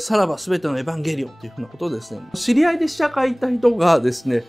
さらば全てのエヴァンゲリオンというふうなことですね、知り合いで試写会行った人がですね、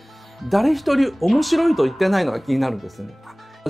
誰一人面白いと言ってないのが気になるんですね。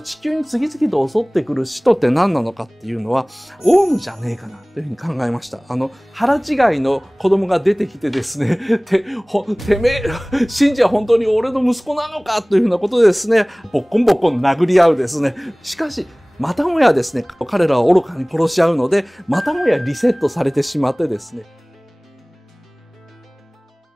地球に次々と襲ってくる使徒って何なのかっていうのは、オウムじゃねえかなというふうに考えました。あの、腹違いの子供が出てきてですね、て、ほ、てめえ、信者は本当に俺の息子なのかというふうなことでですね、ボッコンボッコン殴り合うですね。しかし、またもやですね、彼らは愚かに殺し合うので、またもやリセットされてしまってですね、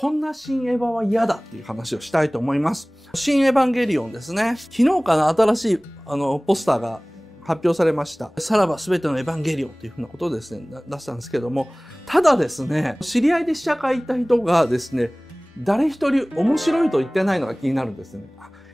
こんな新エヴァは嫌だっていう話をしたいと思います。新エヴァンゲリオンですね。昨日かな新しいあのポスターが発表されました。さらば全てのエヴァンゲリオンというふうなことをですね、出したんですけども、ただですね、知り合いで試写会行った人がですね、誰一人面白いと言ってないのが気になるんですね。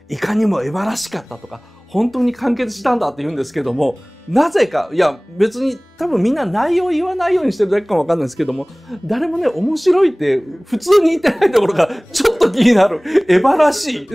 いかにもエヴァらしかったとか、本当に完結したんだって言うんですけども、なぜか、いや別に多分みんな内容言わないようにしてるだけかもわかんないですけども、誰もね、面白いって普通に言ってないところがちょっと気になる。エヴァらしい。ん？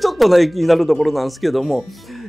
ちょっとね、気になるところなんですけども。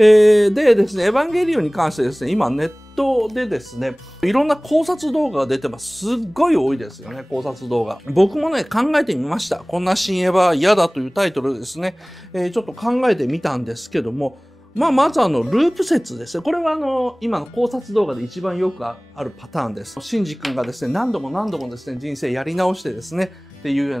えー、でですね、エヴァンゲリオンに関してですね、今ネットでですね、いろんな考察動画が出てます。すっごい多いですよね、考察動画。僕もね、考えてみました。こんな新エヴァ嫌だというタイトルですね、えー、ちょっと考えてみたんですけども、まあ、まずあの、ループ説ですね。これはあの、今の考察動画で一番よくあるパターンです。シンジ君がですね、何度も何度もですね、人生やり直してですね、っていうよう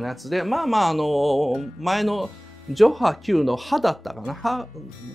なやつで、まあまあ、あの、前のジョハ Q の歯だったかな歯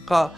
か、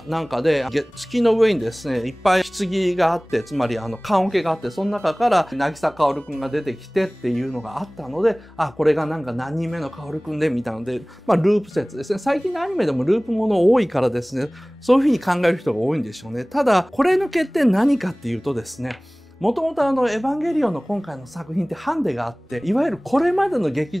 なんかで月の上にですねいっぱい棺があってつまりあの棺桶があってその中から渚薫君が出てきてっていうのがあったのであこれがなんか何人目の薫君でみたいなので、まあ、ループ説ですね最近のアニメでもループもの多いからですねそういうふうに考える人が多いんでしょうねただこれの欠点何かっていうとですねもともとあの、エヴァンゲリオンの今回の作品ってハンデがあって、いわゆるこれまでの劇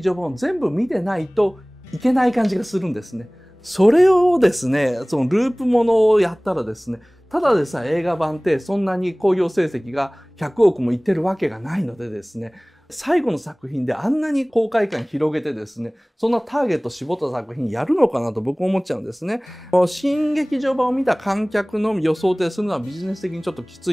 場版全部見てないといけない感じがするんですね。それをですね、そのループものをやったらですね、ただでさえ映画版ってそんなに興行成績が100億もいってるわけがないのでですね、最後の作品であんなに公開感広げてですね、そんなターゲット絞った作品やるのかなと僕思っちゃうんですね。新劇場版を見た観客の予想定するのはビジネス的にちょっときつ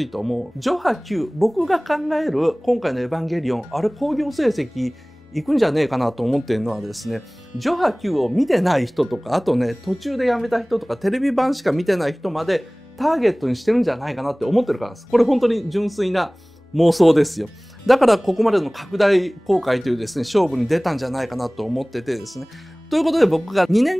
いと思う。ジョハ Q、僕が考える今回のエヴァンゲリオン、あれ興行成績行くんじゃねえかなと思ってるのはですね、ジョハ Q を見てない人とか、あとね、途中でやめた人とか、テレビ版しか見てない人までターゲットにしてるんじゃないかなって思ってるからです。これ本当に純粋な妄想ですよ。だからここまでの拡大公開というですね、勝負に出たんじゃないかなと思っててですね。ということで僕が2年、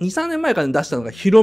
2、3年前から出したのがヒル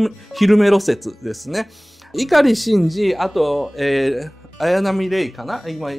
メロ説ですね。碇シンジ、あと、えー、綾波レイかな？今、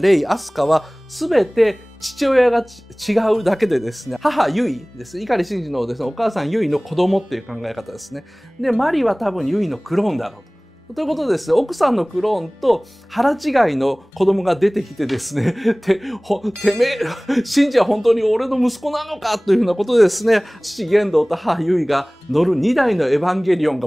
レイ、アスカはすべて父親が違うだけでですね、母ユイです。碇シンジのですね、お母さんユイの子供っていう考え方ですね。で、マリは多分ユイのクローンだろうと。ということですね、奥さんのクローンと腹違いの子供が出てきてですね、て、ほ、てめえ、信者は本当に俺の息子なのかというふうなことでですね、父玄道と母ユイが乗る2台のエヴァンゲリオンが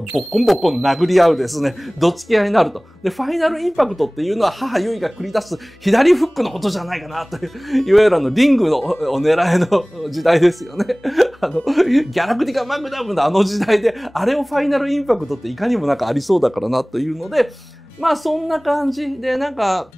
ボッコンボッコン殴り合うですね、どっちき合いになると。で、ファイナルインパクトっていうのは母ユイが繰り出す左フックのことじゃないかなという、いわゆるあの、リングのお狙いの時代ですよね。あの、ギャラクティカマグダムのあの時代で、あれをファイナルインパクトっていかにもなんかありそうだからなというので、まあそんな感じで、なんか、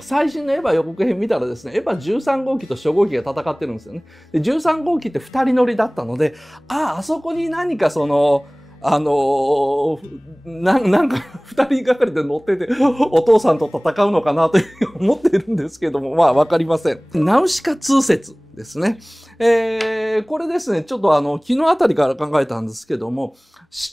最新のエヴァ予告編見たらですね、エヴァ13号機と初号機が戦ってるんですよね。で13号機って2人乗りだったので、ああ、あそこに何かその、あのー、ななんか二人がかりで乗ってて、お父さんと戦うのかなという思ってるんですけども、まあわかりません。ナウシカ通説ですね。えー、これですね、ちょっとあの、昨日あたりから考えたんですけども、使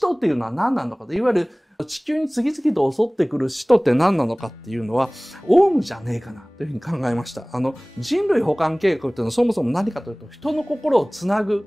徒っていうのは何なのかと、いわゆる地球に次々と襲ってくる使徒って何なのかっていうのは、オウムじゃねえかなというふうに考えました。あの、人類保管計画っていうのはそもそも何かというと、人の心をつなぐ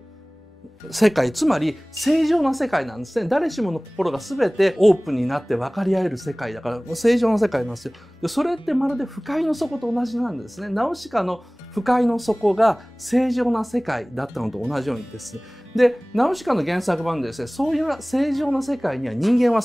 世界つまり正常な世界なんですね。誰しもの心が全てオープンになって分かり合える世界だから正常な世界なんですよ。でそれってまるで不快の底と同じなんですね。ナウシカの不快の底が正常な世界だったのと同じようにですね。でナウシカの原作版でですねそういう正常な世界には人間は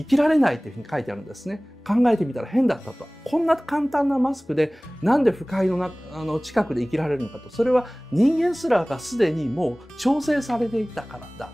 生きられないというふうに書いてあるんですね。考えてみたら変だったと。こんな簡単なマスクでなんで不快のなあの近くで生きられるのかと。それは人間すらがすでにもう調整されていたからだ。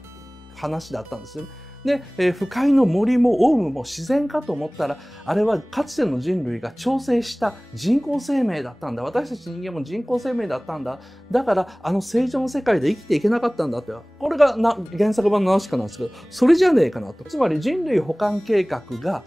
話だったんですよね。で、えー、不快の森もオウムも自然かと思ったら、あれはかつての人類が調整した人工生命だったんだ。私たち人間も人工生命だったんだ。だから、あの正常の世界で生きていけなかったんだって。これがな原作版のナウシカなんですけど、それじゃねえかなと。つまり人類保管計画が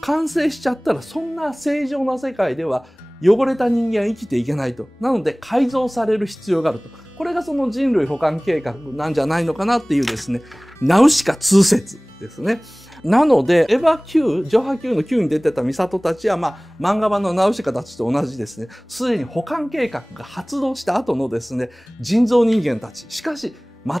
完成しちゃったら、そんな正常な世界では汚れた人間は生きていけないと。なので改造される必要があると。これがその人類保管計画なんじゃないのかなっていうですね、ナウシカ通説ですね。なので、エヴァ Q、ジョハ Q の Q に出てたミサトたちは、まあ、漫画版のナウシカたちと同じですね、すでに保管計画が発動した後のですね、人造人間たち。しかし、ま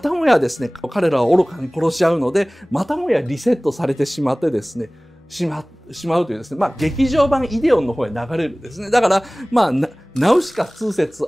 たもやですね、彼らは愚かに殺し合うので、またもやリセットされてしまってですね、しましまうというですね、まあ、劇場版イデオンの方へ流れるんですね。だから、まあ、ナウシカ通説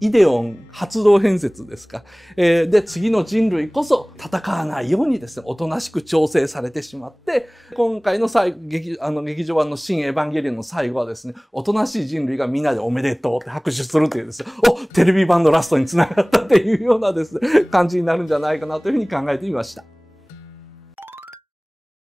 イデオン発動編説ですか。えー、で、次の人類こそ戦わないようにですね、おとなしく調整されてしまって、今回の最劇あの劇場版の新エヴァンゲリオンの最後はですね、おとなしい人類がみんなでおめでとうって拍手するというですね、おテレビ版のラストにつながったっていうようなですね、感じになるんじゃないかなというふうに考えてみました。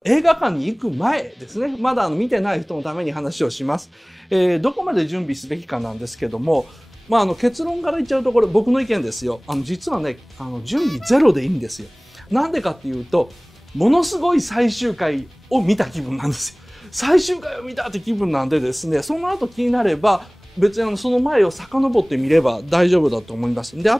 映画館に行く前ですね。まだあの見てない人のために話をします。えー、どこまで準備すべきかなんですけども、まあ、あの結論から言っちゃうとこれ僕の意見ですよ。あの実はね、あの準備ゼロでいいんですよ。なんでかっていうと、ものすごい最終回を見た気分なんですよ。最終回を見たって気分なんでですね、その後気になれば、別にあのその前を遡ってみれば大丈夫だと思います。で、あ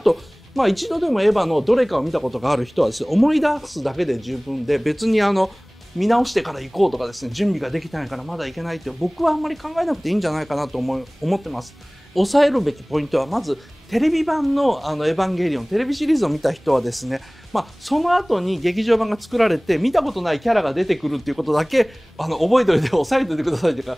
と、まあ一度でもエヴァのどれかを見たことがある人はですね、思い出すだけで十分で、別にあの、見直してから行こうとかですね準備ができてないからまだ行けないって僕はあんまり考えなくていいんじゃないかなと思思ってます。抑えるべきポイントはまずテレビ版のあのエヴァンゲリオンテレビシリーズを見た人はですね、まあ、その後に劇場版が作られて見たことないキャラが出てくるっていうことだけあの覚えておいて押さえておいてくださいというか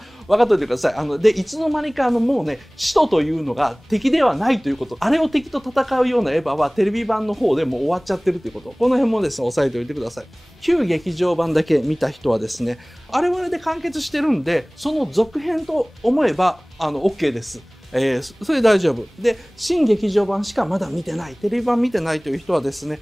分かっておいてください。あのでいつの間にかあのもうね使徒というのが敵ではないということ。あれを敵と戦うようなエヴァはテレビ版の方でもう終わっちゃってるということ。この辺もですね押さえておいてください。旧劇場版だけ見た人はですねあれはあれで完結してるんでその続編と思えばあの OK です。えー、それ大丈夫。で、新劇場版しかまだ見てない、テレビ版見てないという人はですね、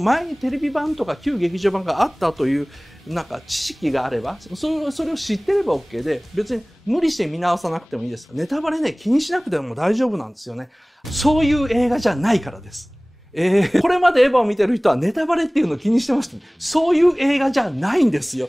前にテレビ版とか旧劇場版があったというなんか知識があればそれそれを知ってれば OK で別に無理して見直さなくてもいいです。ネタバレね気にしなくても大丈夫なんですよね。そういう映画じゃないからです。えー、これまでエヴァを見てる人はネタバレっていうのを気にしてました、ね、そういう映画じゃないんですよ。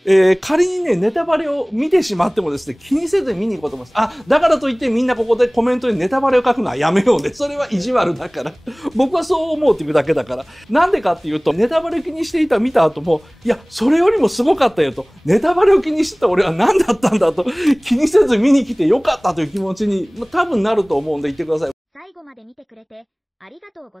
えー、仮にね、ネタバレを見てしまってもですね、気にせず見に行こうと思います。あ、だからといってみんなここでコメントにネタバレを書くのはやめようね。それは意地悪だから。僕はそう思うっていうだけだから。なんでかっていうと、ネタバレ気にしていた見た後も、いや、それよりもすごかったよと。ネタバレを気にしてた俺は何だったんだと。気にせず見に来てよかったという気持ちに、多分なると思うんで言ってください。最後まで見てくれてありがとうご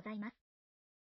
ざいます。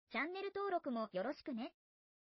チャンネル登録もよろしくね。